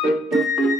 Música